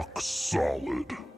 Rock solid.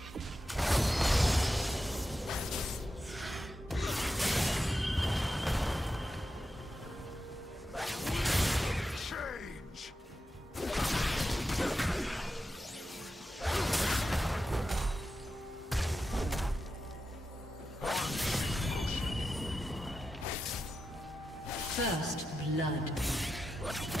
Blood.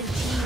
Red team.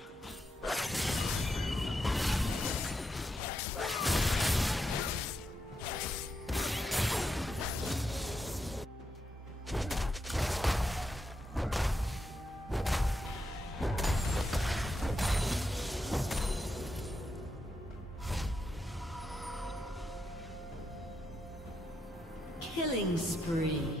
Killing spree.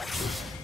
Let's go.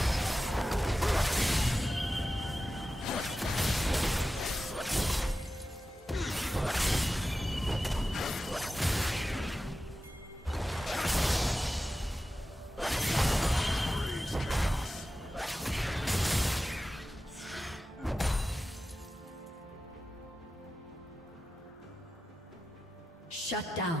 Shut down.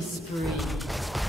Killing spree.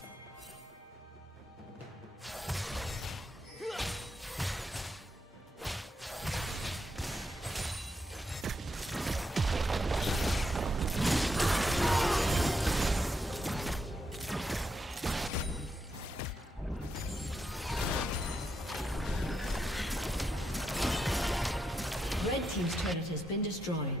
Has been destroyed.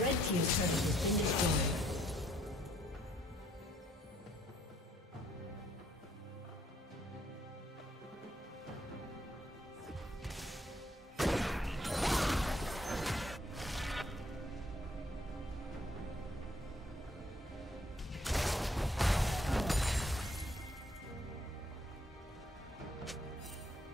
Red Team's turret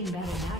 slain Baron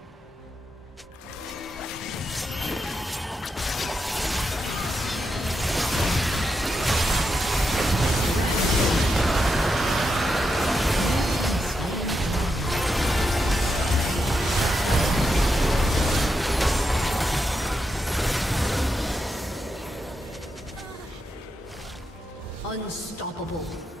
Unstoppable.